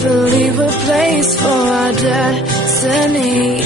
Carefully place for our destiny.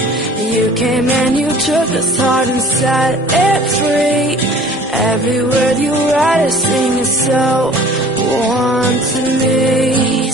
You came and you took us heart and set it free. Every word you write, is so warm to me.